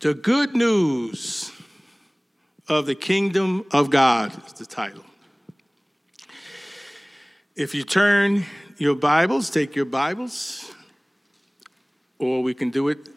The Good News of the Kingdom of God is the title. If you turn your Bibles, take your Bibles, or we can do it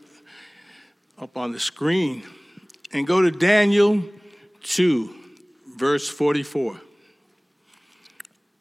up on the screen, and go to Daniel 2, verse 44.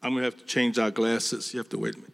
I'm going to have to change our glasses. You have to wait a minute.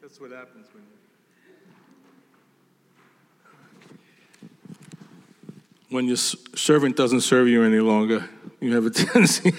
That's what happens when when your servant doesn't serve you any longer. You have a tendency.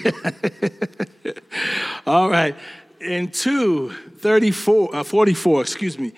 All right. In 2, 34, uh, 44, excuse me.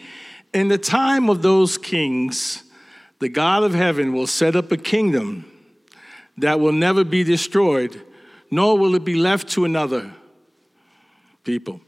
In the time of those kings, the God of heaven will set up a kingdom that will never be destroyed, nor will it be left to another people.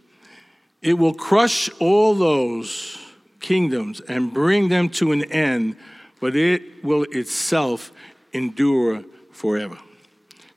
It will crush all those kingdoms and bring them to an end, but it will itself endure forever.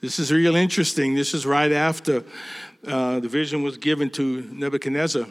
This is real interesting. This is right after uh, the vision was given to Nebuchadnezzar,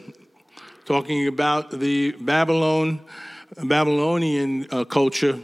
talking about the Babylon, Babylonian uh, culture,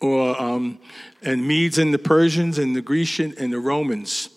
or um, and Medes and the Persians and the Grecian and the Romans.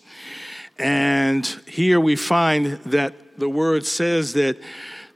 And here we find that the word says that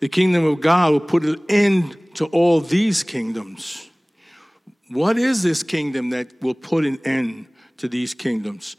the kingdom of God will put an end to all these kingdoms. What is this kingdom that will put an end to these kingdoms?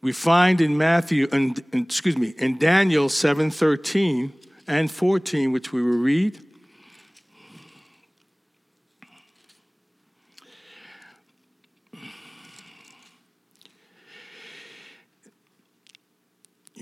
We find in Matthew, and excuse me, in Daniel 7:13 and 14, which we will read.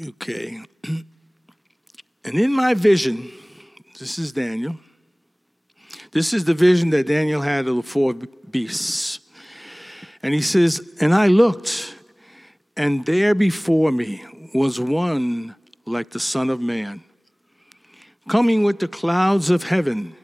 Okay. And in my vision, this is Daniel. This is the vision that Daniel had of the four beasts. And he says, And I looked, and there before me was one like the Son of Man, coming with the clouds of heaven.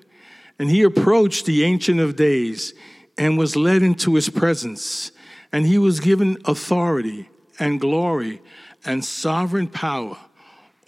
And he approached the Ancient of Days and was led into his presence. And he was given authority and glory and sovereign power.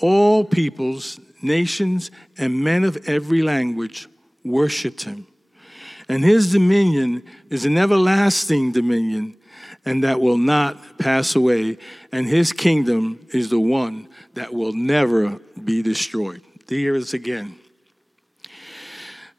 All peoples, nations, and men of every language worshiped him. And his dominion is an everlasting dominion, and that will not pass away. And his kingdom is the one that will never be destroyed. Here is again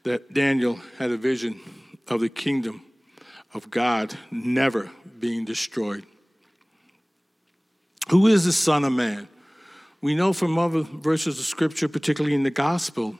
that Daniel had a vision of the kingdom of God never being destroyed. Who is the Son of Man? We know from other verses of Scripture, particularly in the Gospel,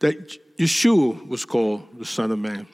that Yeshua was called the Son of Man.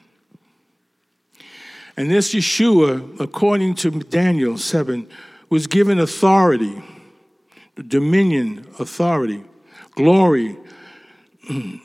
And this Yeshua, according to Daniel 7, was given authority, dominion, authority, glory,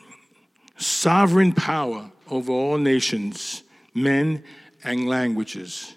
sovereign power over all nations, men, and languages.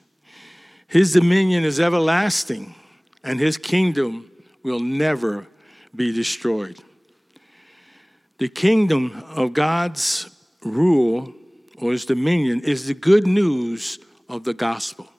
His dominion is everlasting, and his kingdom will never be destroyed. The kingdom of God's rule or his dominion is the good news of the gospel.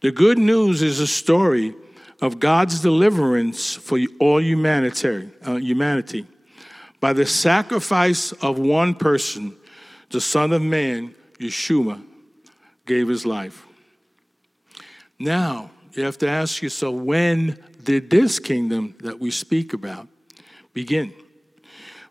The good news is a story of God's deliverance for all humanity, uh, humanity by the sacrifice of one person, the Son of Man, Yeshua, gave his life. Now, you have to ask yourself when did this kingdom that we speak about begin?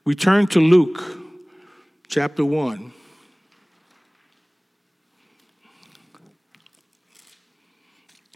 We turn to Luke chapter 1.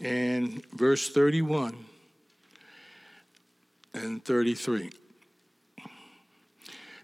And verse 31 and 33.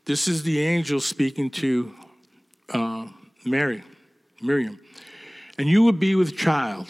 This is the angel speaking to uh, Mary, Miriam. And you will be with child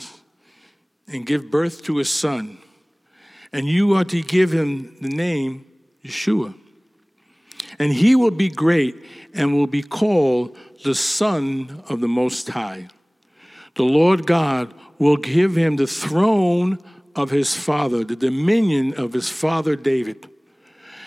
and give birth to a son, and you are to give him the name Yeshua and he will be great and will be called the Son of the Most High. The Lord God will give him the throne of his father, the dominion of his father David,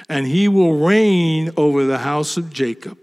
and he will reign over the house of Jacob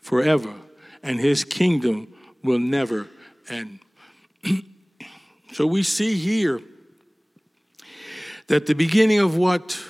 forever, and his kingdom will never end. so we see here that the beginning of what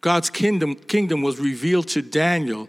God's kingdom, kingdom was revealed to Daniel,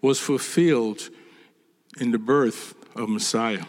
was fulfilled in the birth of Messiah.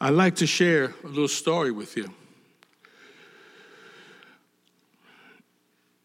I'd like to share a little story with you.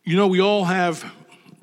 You know, we all have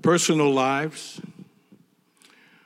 personal lives,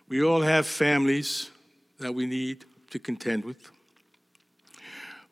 we all have families that we need to contend with.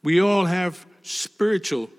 We all have spiritual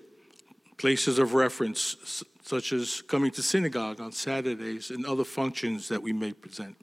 places of reference, such as coming to synagogue on Saturdays and other functions that we may present.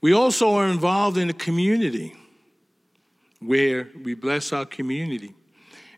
We also are involved in a community where we bless our community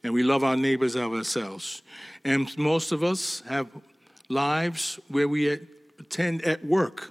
and we love our neighbors of ourselves. And most of us have lives where we attend at work,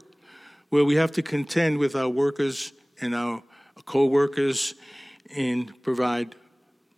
where we have to contend with our workers and our co workers and provide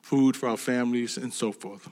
food for our families and so forth.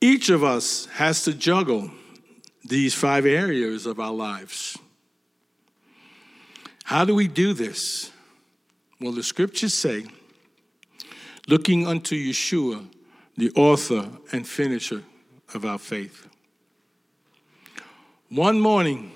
Each of us has to juggle these five areas of our lives. How do we do this? Well, the scriptures say, looking unto Yeshua, the author and finisher of our faith. One morning,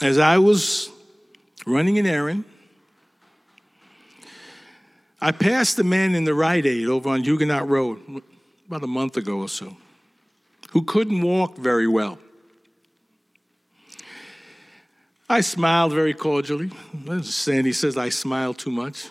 as I was running an errand, I passed a man in the Rite Aid over on Huguenot Road about a month ago or so who couldn't walk very well. I smiled very cordially. Sandy says I smile too much.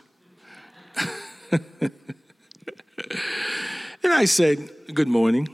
and I said, Good morning.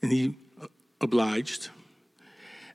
And he obliged.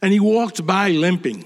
And he walked by limping.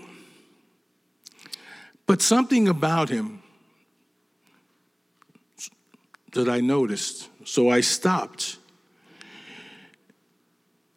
But something about him that I noticed, so I stopped.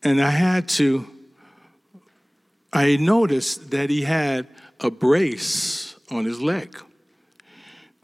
And I had to I noticed that he had a brace on his leg,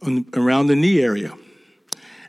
on, around the knee area.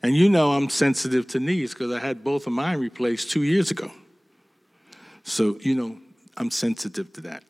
And you know I'm sensitive to knees because I had both of mine replaced two years ago. So, you know, I'm sensitive to that.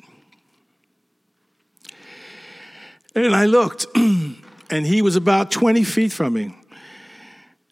And I looked, and he was about 20 feet from me.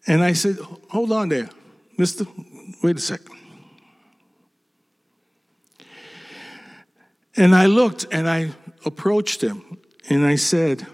And I said, Hold on there, mister, wait a second. And I looked and I approached him and I said,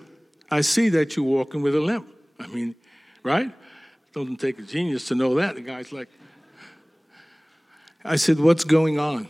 I see that you're walking with a limp. I mean, right? Doesn't take a genius to know that. The guy's like, I said, What's going on?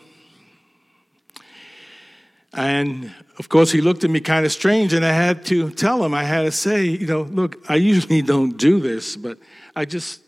And of course, he looked at me kind of strange, and I had to tell him, I had to say, you know, look, I usually don't do this, but I just,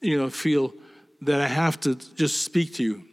you know, feel that I have to just speak to you.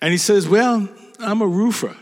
And he says, Well, I'm a roofer.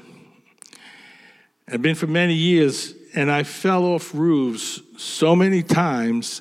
I've been for many years, and I fell off roofs so many times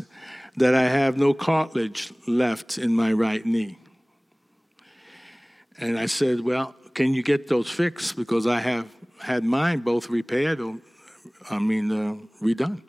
that I have no cartilage left in my right knee. And I said, Well, can you get those fixed? Because I have had mine both repaired or, I mean, uh, redone.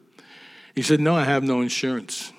He said, No, I have no insurance.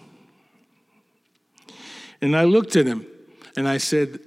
And I looked at him and I said,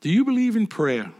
Do you believe in prayer?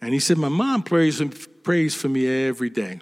And he said, My mom prays, prays for me every day.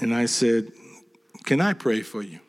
And I said, Can I pray for you?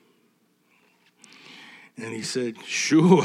And he said, Sure.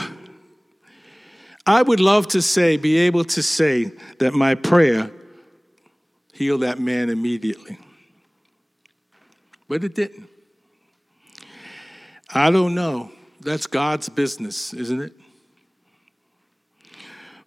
I would love to say, be able to say that my prayer healed that man immediately. But it didn't. I don't know. That's God's business, isn't it?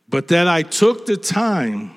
But that I took the time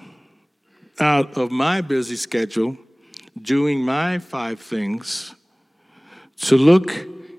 out of my busy schedule, doing my five things, to look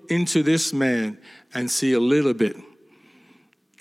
into this man and see a little bit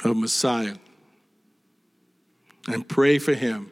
of Messiah and pray for him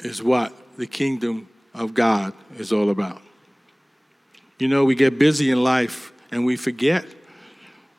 is what the kingdom of God is all about. You know, we get busy in life and we forget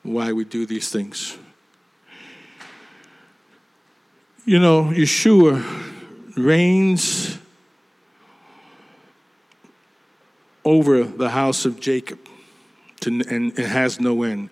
why we do these things. You know, Yeshua reigns over the house of Jacob to, and it has no end.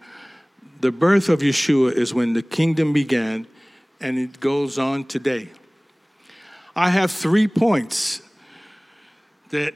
The birth of Yeshua is when the kingdom began, and it goes on today. I have three points that,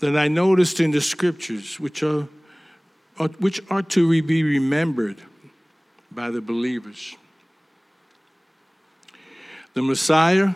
that I noticed in the scriptures, which are, which are to be remembered by the believers. The Messiah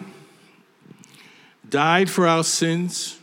died for our sins,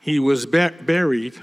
he was buried,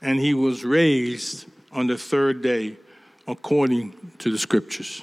and he was raised on the third day according to the scriptures.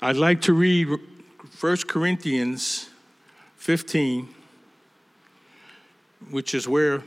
I'd like to read 1 Corinthians 15, which is where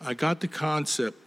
I got the concept.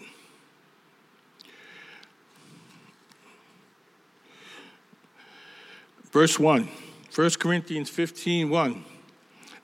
Verse 1, 1 Corinthians 15 1.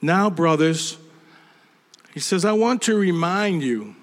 Now, brothers, he says, I want to remind you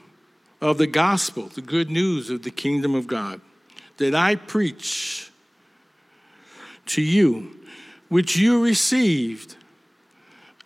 of the gospel, the good news of the kingdom of God, that I preach to you, which you received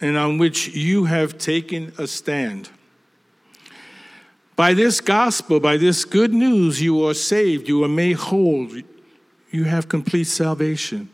and on which you have taken a stand. By this gospel, by this good news, you are saved, you are made whole, you have complete salvation.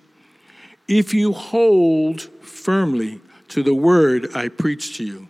If you hold firmly to the word I preach to you,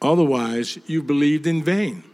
otherwise, you believed in vain.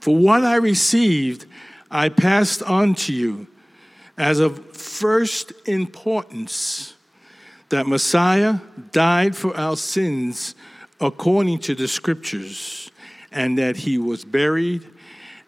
For what I received, I passed on to you as of first importance that Messiah died for our sins according to the scriptures, and that he was buried,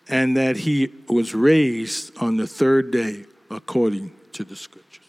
and that he was raised on the third day according to the scriptures.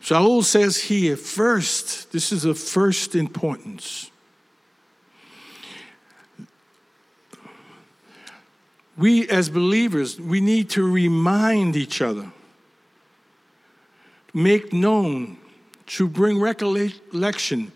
Shaul says here, first, this is of first importance. We as believers, we need to remind each other, make known to bring recollection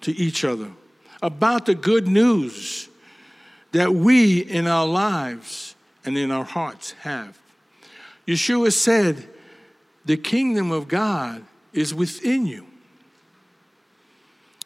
to each other about the good news that we in our lives and in our hearts have. Yeshua said, The kingdom of God is within you,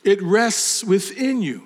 it rests within you.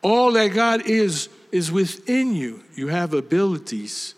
All that God is, is within you. You have abilities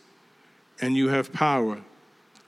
and you have power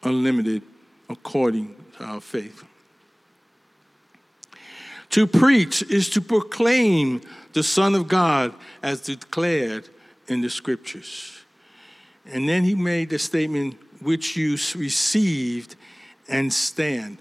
unlimited according to our faith. To preach is to proclaim the Son of God as declared in the scriptures. And then he made the statement, which you received and stand.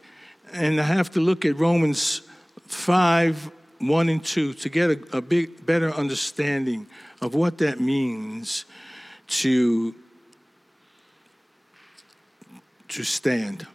And I have to look at Romans 5 1 and 2 to get a, a big, better understanding of what that means to, to stand.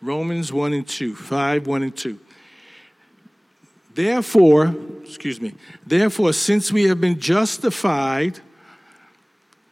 Romans 1 and 2, 5, 1 and 2. Therefore, excuse me, therefore, since we have been justified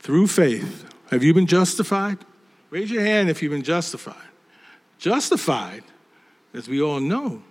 through faith, have you been justified? Raise your hand if you've been justified. Justified, as we all know,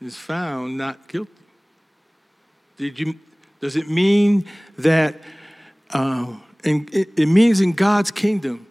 is found not guilty. Did you, does it mean that, uh, in, it, it means in God's kingdom,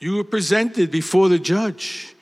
you were presented before the judge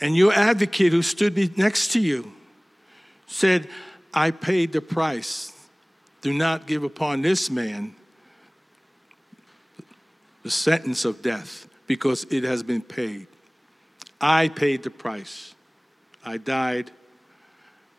and your advocate who stood next to you said, I paid the price. Do not give upon this man the sentence of death because it has been paid. I paid the price. I died,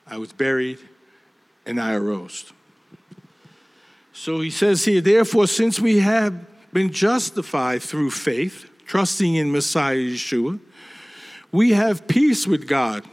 I was buried, and I arose. So he says here, therefore, since we have been justified through faith, trusting in Messiah Yeshua, we have peace with God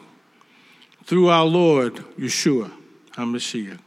through our Lord Yeshua our Messiah.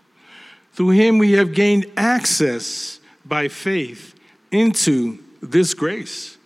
Through him we have gained access by faith into this grace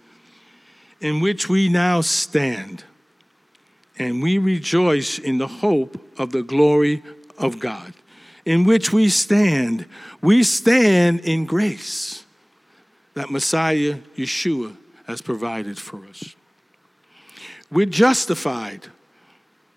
in which we now stand. And we rejoice in the hope of the glory of God, in which we stand. We stand in grace that Messiah Yeshua has provided for us. We're justified.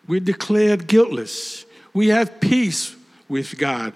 We're declared guiltless. We have peace with God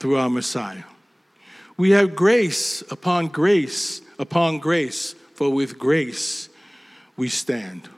through our Messiah. We have grace upon grace upon grace, for with grace we stand.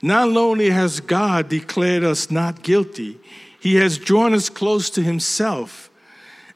Not only has God declared us not guilty, he has drawn us close to Himself.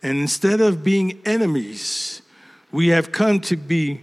And instead of being enemies, we have come to be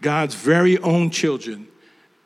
God's very own children.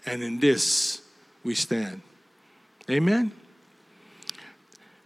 And in this we stand. Amen.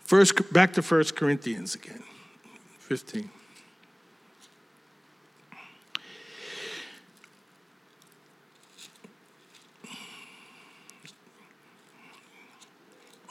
First, back to 1 Corinthians again, 15.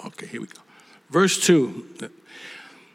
Okay, here we go. Verse 2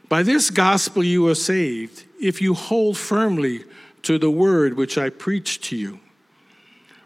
By this gospel you are saved, if you hold firmly to the word which I preached to you.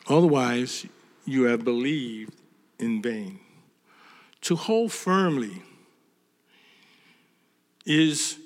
Otherwise, you have believed in vain. To hold firmly is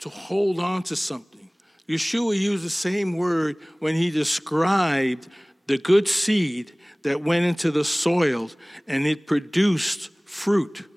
to hold on to something. Yeshua used the same word when he described the good seed that went into the soil and it produced fruit.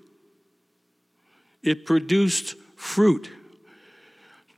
It produced fruit.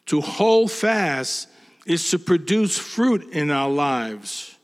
To hold fast is to produce fruit in our lives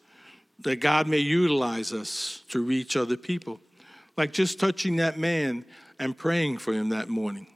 that God may utilize us to reach other people. Like just touching that man and praying for him that morning.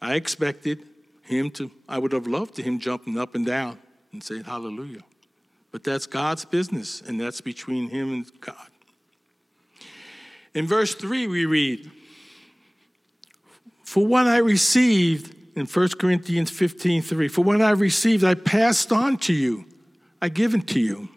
I expected him to, I would have loved him jumping up and down and saying hallelujah. But that's God's business, and that's between him and God. In verse 3, we read, For what I received, in 1 Corinthians 15 3, for what I received, I passed on to you, I given to you.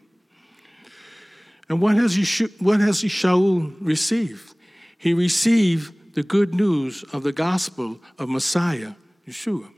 And what has, Yeshua, what has Shaul received? He received the good news of the gospel of Messiah, Yeshua.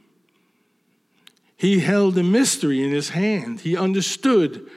He held a mystery in his hand. He understood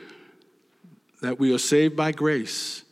that we are saved by grace,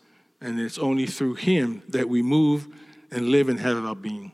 and it's only through him that we move and live and have our being.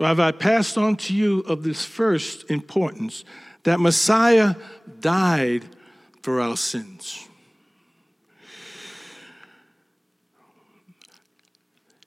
Have I passed on to you of this first importance that Messiah died for our sins.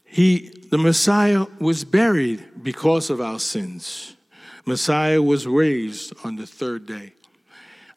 He, the Messiah was buried because of our sins. Messiah was raised on the third day.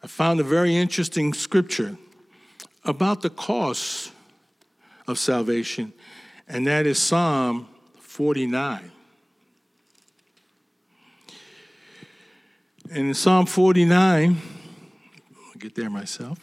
I found a very interesting scripture about the cost of salvation, and that is Psalm 49. And in Psalm 49, I'll get there myself.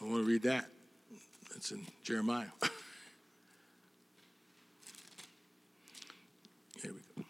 I want to read that. That's in Jeremiah. Here we go.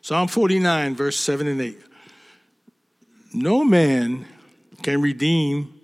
Psalm 49, verse 7 and 8. No man can redeem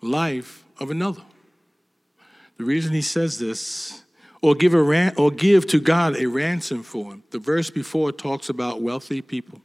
life of another. The reason he says this, or give a ran- or give to God a ransom for him. The verse before talks about wealthy people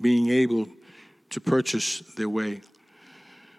being able to purchase their way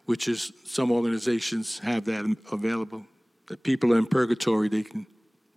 which is some organizations have that available. That people are in purgatory, they can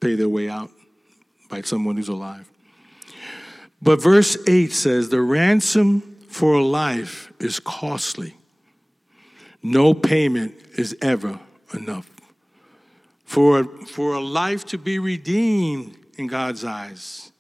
pay their way out by someone who's alive. But verse 8 says, The ransom for a life is costly. No payment is ever enough. For, for a life to be redeemed in God's eyes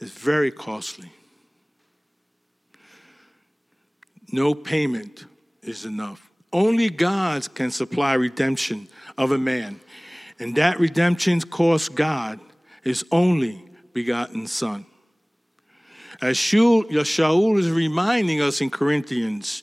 is very costly. No payment is enough. Only God can supply redemption of a man. And that redemption cost God his only begotten Son. As Shaul is reminding us in Corinthians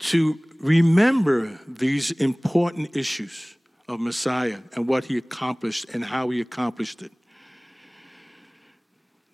to remember these important issues of Messiah and what he accomplished and how he accomplished it.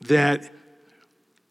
That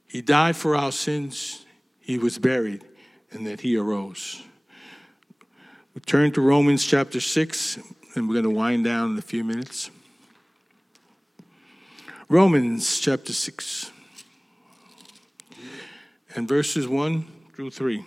he died for our sins, he was buried, and that he arose. We turn to Romans chapter 6, and we're going to wind down in a few minutes. Romans chapter 6, and verses 1 through 3.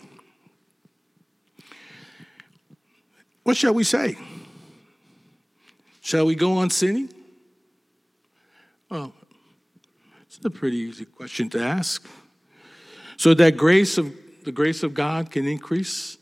What shall we say? Shall we go on sinning? Well, it's a pretty easy question to ask. So that grace of the grace of God can increase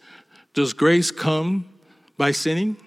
does grace come by sinning?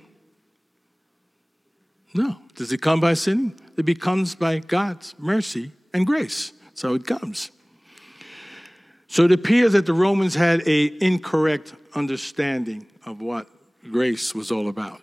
No. Does it come by sinning? It becomes by God's mercy and grace. That's how it comes. So it appears that the Romans had a incorrect understanding of what grace was all about.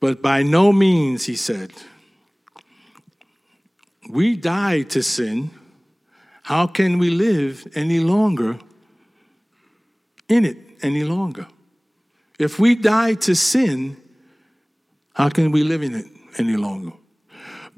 But by no means, he said, we died to sin. How can we live any longer in it any longer. If we die to sin, how can we live in it any longer?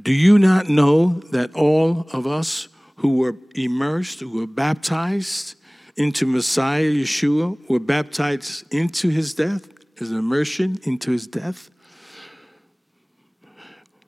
Do you not know that all of us who were immersed, who were baptized into Messiah Yeshua, were baptized into his death, an immersion into his death?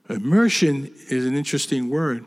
Immersion is an interesting word.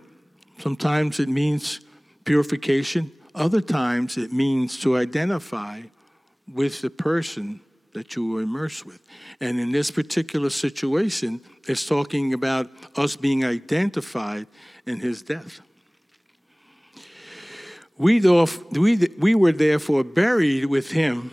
Sometimes it means purification, other times it means to identify with the person that you were immersed with. And in this particular situation, it's talking about us being identified in his death. We, we, we were therefore buried with him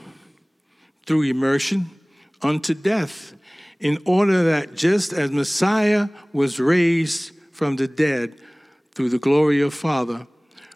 through immersion unto death, in order that just as Messiah was raised from the dead through the glory of Father,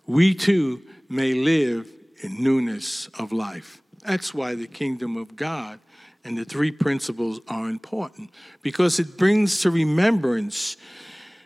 we too may live in newness of life. That's why the kingdom of God and the three principles are important, because it brings to remembrance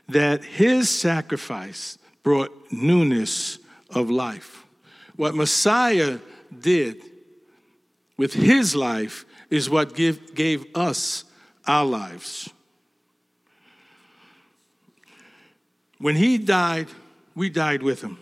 that his sacrifice brought newness of life. What Messiah did with his life is what give, gave us our lives. When he died, we died with him.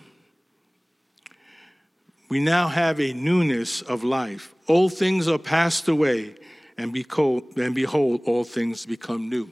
We now have a newness of life. Old things are passed away, and behold, and behold all things become new.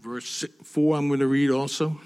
Verse 4, I'm going to read also.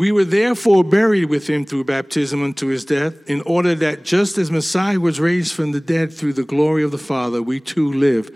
We were therefore buried with him through baptism unto his death, in order that just as Messiah was raised from the dead through the glory of the Father, we too live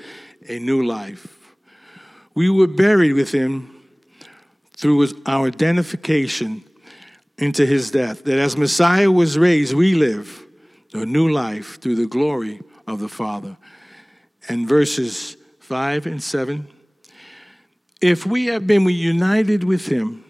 a new life. We were buried with him through our identification into his death, that as Messiah was raised, we live a new life through the glory of the Father. And verses 5 and 7 If we have been united with him,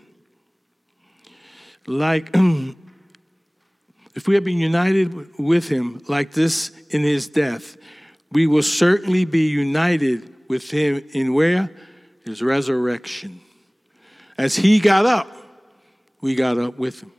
like if we have been united with him like this in his death, we will certainly be united with him in where? His resurrection. As he got up, we got up with him.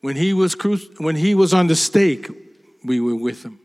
When he was cru- when he was on the stake, we were with him.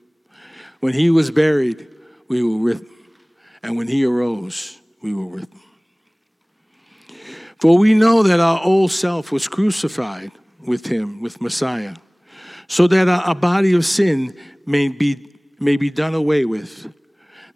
When he was buried, we were with him. And when he arose, we were with him. For we know that our old self was crucified with him, with Messiah, so that our, body of sin may be, may be done away with,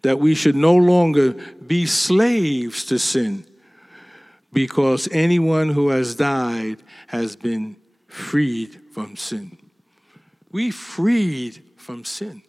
that we should no longer be slaves to sin, because anyone who has died has been freed from sin. We freed from sin.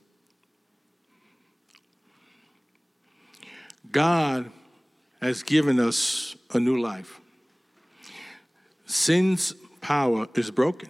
God has given us a new life. Sin's power is broken,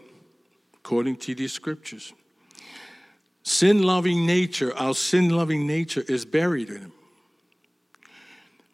according to these scriptures. Sin loving nature, our sin loving nature, is buried in Him.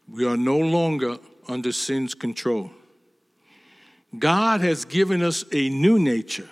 We are no longer under sin's control. God has given us a new nature.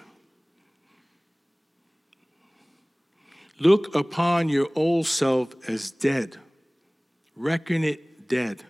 Look upon your old self as dead, reckon it dead,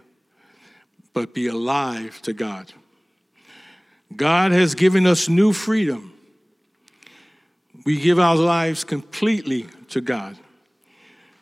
but be alive to God. God has given us new freedom. We give our lives completely to God.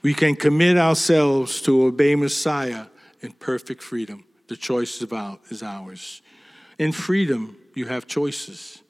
We can commit ourselves to obey Messiah in perfect freedom. The choice is ours. In freedom, you have choices.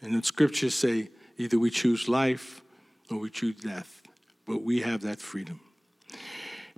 And the scriptures say either we choose life or we choose death, but we have that freedom.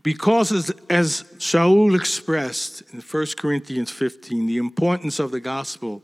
Because, as, as Shaul expressed in 1 Corinthians 15, the importance of the gospel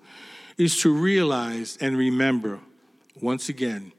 is to realize and remember, once again,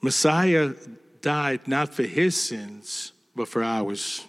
Messiah died not for his sins, but for ours.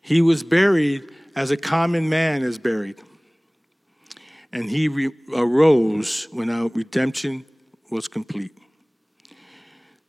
He was buried as a common man is buried, and he re- arose when our redemption was complete.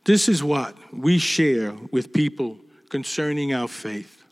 This is what we share with people concerning our faith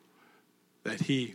that He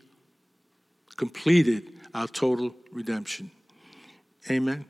completed our total redemption. Amen.